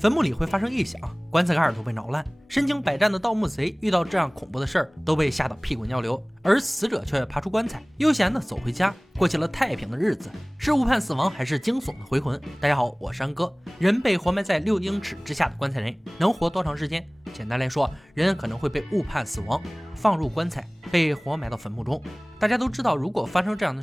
坟墓里会发生异响，棺材盖都被挠烂。身经百战的盗墓贼遇到这样恐怖的事儿，都被吓得屁滚尿流。而死者却爬出棺材，悠闲地走回家，过起了太平的日子。是误判死亡，还是惊悚的回魂？大家好，我是安哥。人被活埋在六英尺之下的棺材内，能活多长时间？简单来说，人可能会被误判死亡，放入棺材，被活埋到坟墓中。大家都知道，如果发生这样的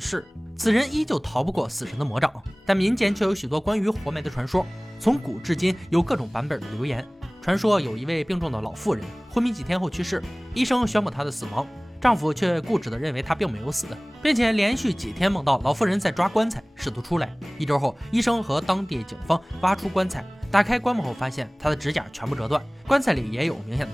事，此人依旧逃不过死神的魔掌。但民间却有许多关于活埋的传说，从古至今有各种版本的流言。传说有一位病重的老妇人昏迷几天后去世，医生宣布她的死亡，丈夫却固执地认为她并没有死，并且连续几天梦到老妇人在抓棺材，试图出来。一周后，医生和当地警方挖出棺材，打开棺木后发现她的指甲全部折断，棺材里也有明显的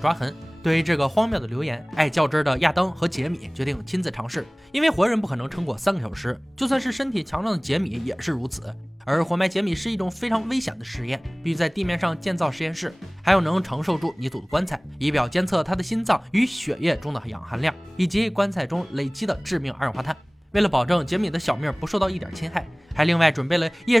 抓痕。对于这个荒谬的流言，爱较真的亚当和杰米决定亲自尝试，因为活人不可能撑过三个小时，就算是身体强壮的杰米也是如此。而活埋杰米是一种非常危险的实验，必须在地面上建造实验室，还有能承受住泥土的棺材，以表监测他的心脏与血液中的氧含量，以及棺材中累积的致命二氧化碳。为了保证杰米的小命不受到一点侵害，还另外准备了夜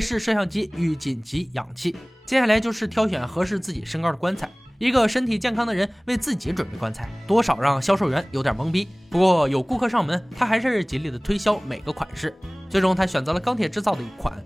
视摄像机与紧急氧气。接下来就是挑选合适自己身高的棺材。一个身体健康的人为自己准备棺材，多少让销售员有点懵逼。不过有顾客上门，他还是极力的推销每个款式。最终他选择了钢铁制造的一款。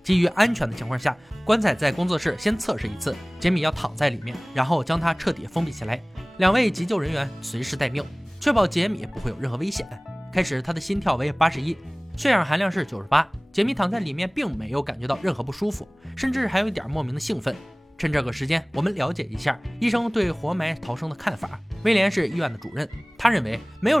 基于安全的情况下，棺材在工作室先测试一次。杰米要躺在里面，然后将它彻底封闭起来。两位急救人员随时待命，确保杰米不会有任何危险。开始，他的心跳为八十一，血氧含量是九十八。杰米躺在里面，并没有感觉到任何不舒服，甚至还有一点莫名的兴奋。趁这个时间，我们了解一下医生对活埋逃生的看法。威廉是医院的主任，他认为没有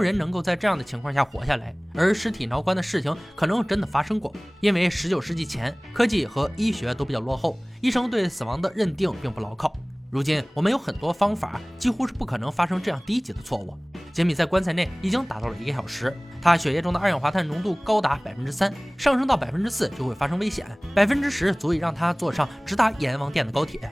人能够在这样的情况下活下来，而尸体挠棺的事情可能真的发生过。因为十九世纪前科技和医学都比较落后，医生对死亡的认定并不牢靠。如今我们有很多方法，几乎是不可能发生这样低级的错误。杰米在棺材内已经打到了一个小时，他血液中的二氧化碳浓度高达百分之三，上升到百分之四就会发生危险，百分之十足以让他坐上直达阎王殿的高铁。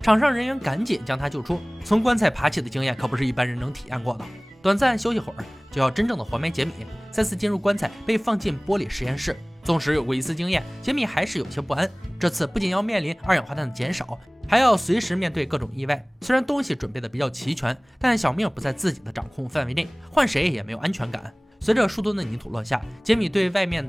场上人员赶紧将他救出，从棺材爬起的经验可不是一般人能体验过的。短暂休息会儿，就要真正的活埋杰米，再次进入棺材，被放进玻璃实验室。纵使有过一次经验，杰米还是有些不安。这次不仅要面临二氧化碳的减少。还要随时面对各种意外。虽然东西准备的比较齐全，但小命不在自己的掌控范围内，换谁也没有安全感。随着数吨的泥土落下，杰米对外面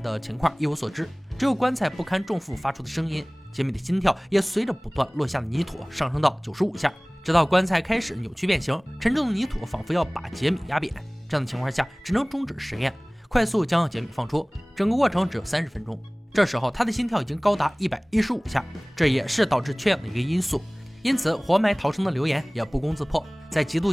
的情况一无所知，只有棺材不堪重负发出的声音。杰米的心跳也随着不断落下的泥土上升到九十五下，直到棺材开始扭曲变形，沉重的泥土仿佛要把杰米压扁。这样的情况下，只能终止实验，快速将杰米放出。整个过程只有三十分钟。这时候他的心跳已经高达一百一十五下，这也是导致缺氧的一个因素。因此，活埋逃生的流言也不攻自破。在极度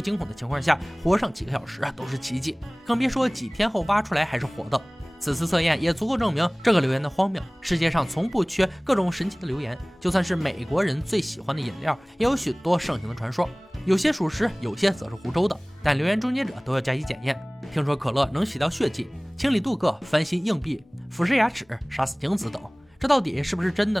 惊恐的情况下，活上几个小时都是奇迹，更别说几天后挖出来还是活的。此次测验也足够证明这个流言的荒谬。世界上从不缺各种神奇的流言，就算是美国人最喜欢的饮料，也有许多盛行的传说，有些属实，有些则是胡诌的。但流言终结者都要加以检验。听说可乐能洗掉血迹。清理镀铬、翻新硬币、腐蚀牙齿、杀死精子等，这到底是不是真的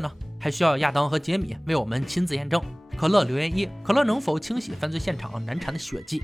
呢？还需要亚当和杰米为我们亲自验证。可乐留言一：可乐能否清洗犯罪现场难缠的血迹？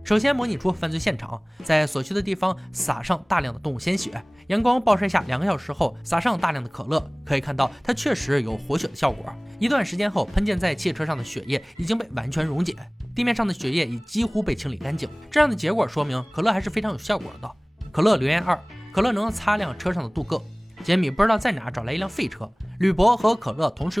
首先模拟出犯罪现场，在所需的地方撒上大量的动物鲜血，阳光暴晒下两个小时后撒上大量的可乐，可以看到它确实有活血的效果。一段时间后，喷溅在汽车上的血液已经被完全溶解。地面上的血液已几乎被清理干净，这样的结果说明可乐还是非常有效果的。可乐留言二：可乐能擦亮车上的镀铬。杰米不知道在哪找来一辆废车，铝箔和可乐同时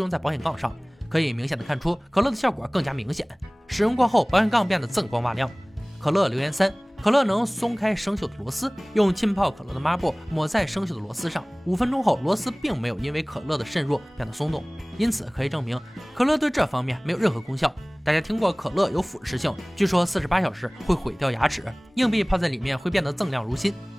用在保险杠上，可以明显的看出可乐的效果更加明显。使用过后，保险杠变得锃光瓦亮。可乐留言三：可乐能松开生锈的螺丝，用浸泡可乐的抹布抹在生锈的螺丝上，五分钟后螺丝并没有因为可乐的渗入变得松动，因此可以证明可乐对这方面没有任何功效。大家听过可乐有腐蚀性，据说四十八小时会毁掉牙齿。硬币泡在里面会变得锃亮如新。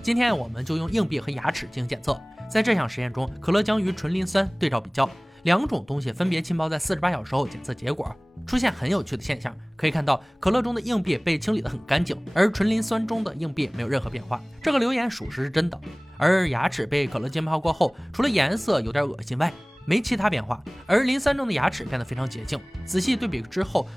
今天我们就用硬币和牙齿进行检测。在这项实验中，可乐将与纯磷酸对照比较，两种东西分别浸泡在四十八小时后，检测结果出现很有趣的现象。可以看到，可乐中的硬币被清理得很干净，而纯磷酸中的硬币没有任何变化。这个留言属实是真的。而牙齿被可乐浸泡过后，除了颜色有点恶心外，没其他变化，而磷酸中的牙齿变得非常洁净。仔细对比之后，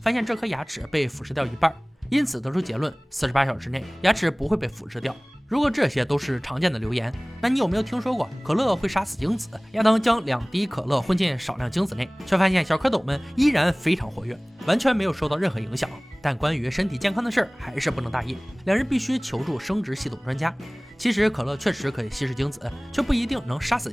发现这颗牙齿被腐蚀掉一半，因此得出结论：四十八小时内牙齿不会被腐蚀掉。如果这些都是常见的留言，那你有没有听说过可乐会杀死精子？亚当将两滴可乐混进少量精子内，却发现小蝌蚪们依然非常活跃，完全没有受到任何影响。但关于身体健康的事儿还是不能大意，两人必须求助生殖系统专家。其实可乐确实可以稀释精子，却不一定能杀死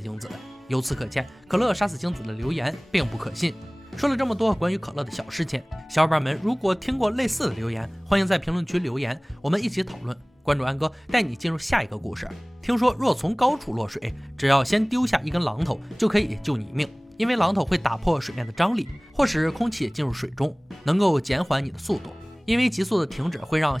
精子。由此可见，可乐杀死精子的留言并不可信。说了这么多关于可乐的小事情，小伙伴们如果听过类似的留言，欢迎在评论区留言，我们一起讨论。关注安哥，带你进入下一个故事。听说若从高处落水，只要先丢下一根榔头，就可以救你一命。因为榔头会打破水面的张力，或使空气进入水中，能够减缓你的速度。因为急速的停止会让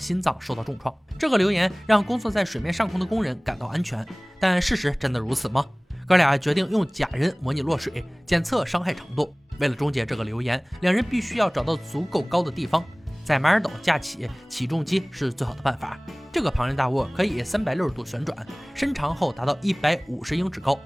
心脏受到重创。这个留言让工作在水面上空的工人感到安全，但事实真的如此吗？哥俩决定用假人模拟落水，检测伤害程度。为了终结这个留言，两人必须要找到足够高的地方。在马尔岛架起起重机是最好的办法。这个庞然大物可以三百六十度旋转，伸长后达到一百五十英尺高。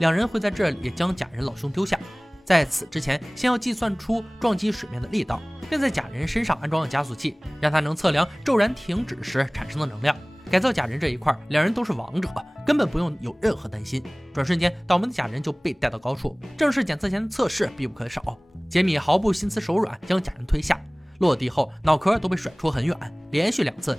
两人会在这里将假人老兄丢下，在此之前，先要计算出撞击水面的力道，并在假人身上安装了加速器，让他能测量骤然停止时产生的能量。改造假人这一块，两人都是王者吧，根本不用有任何担心。转瞬间，倒霉的假人就被带到高处。正式检测前的测试必不可少。杰米毫不心慈手软，将假人推下。落地后，脑壳都被甩出很远，连续两次，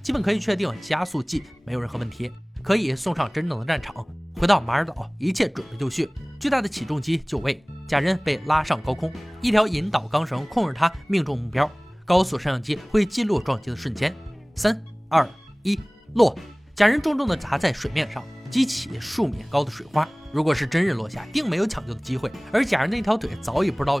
基本可以确定加速剂没有任何问题，可以送上真正的战场。回到马尔岛，一切准备就绪，巨大的起重机就位，假人被拉上高空，一条引导钢绳控制他命中目标。高速摄像机会记录撞击的瞬间。三、二、一，落！假人重重地砸在水面上，激起数米高的水花。如果是真人落下，定没有抢救的机会。而假人那条腿早已不知道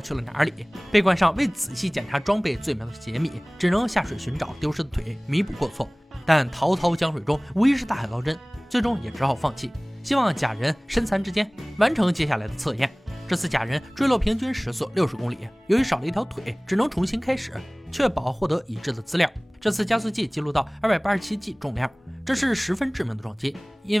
去了哪里。被冠上未仔细检查装备罪名的杰米，只能下水寻找丢失的腿，弥补过错。但滔滔江水中无疑是大海捞针，最终也只好放弃。希望假人身残志坚，完成接下来的测验。这次假人坠落平均时速六十公里，由于少了一条腿，只能重新开始，确保获得已知的资料。这次加速器记录到二百八十七 G 重量，这是十分致命的撞击，因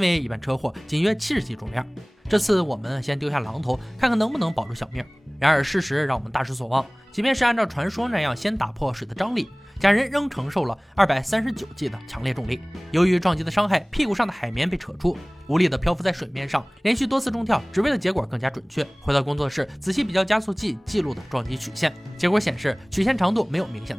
为一般车祸仅约七十 G 重量。这次我们先丢下榔头，看看能不能保住小命。然而事实让我们大失所望，即便是按照传说那样先打破水的张力，假人仍承受了二百三十九 G 的强烈重力。由于撞击的伤害，屁股上的海绵被扯出，无力地漂浮在水面上，连续多次中跳，只为了结果更加准确。回到工作室，仔细比较加速器记录的撞击曲线，结果显示曲线长度没有明显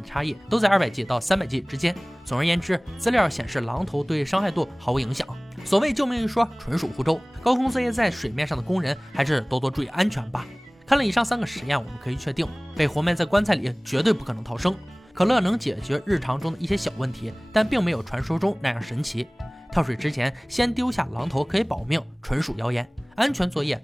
的差异，都在二百 G 到三百 G 之间。总而言之，资料显示榔头对伤害度毫无影响。所谓救命一说，纯属胡诌。高空作业在水面上的工人还是多多注意安全吧。看了以上三个实验，我们可以确定，被活埋在棺材里绝对不可能逃生。可乐能解决日常中的一些小问题，但并没有传说中那样神奇。跳水之前先丢下榔头可以保命，纯属谣言。安全作业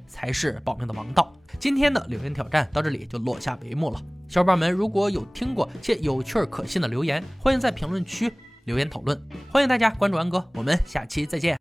才是保命的王道。今天的留言挑战到这里就落下帷幕了。小伙伴们如果有听过且有趣可信的留言，欢迎在评论区留言讨论。欢迎大家关注安哥，我们下期再见。